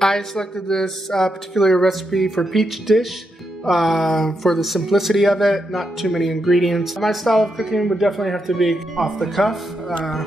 I selected this uh, particular recipe for PeachDish uh, for the simplicity of it, not too many ingredients. My style of cooking would definitely have to be off the cuff uh,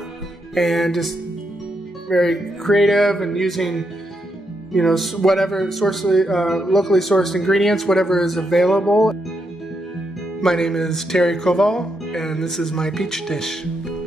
and just very creative and using you know whatever sourcely, uh, locally sourced ingredients, whatever is available. My name is Terry Koval and this is my PeachDish.